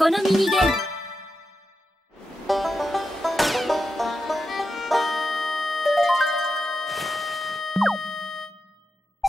このミニゲーム。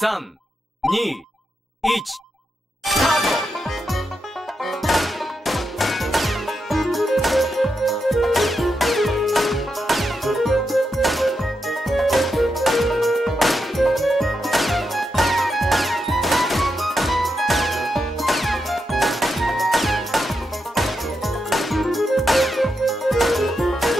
三、二、一、スタート。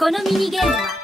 このミニゲームは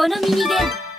このミニゲ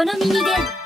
この右で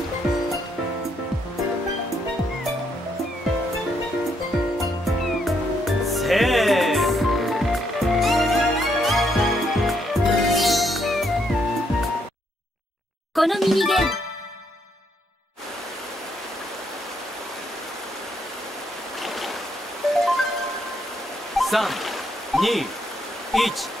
321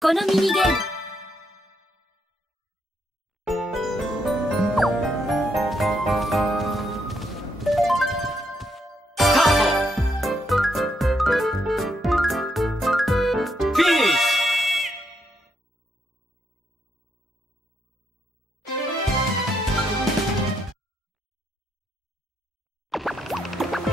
このミニゲーム。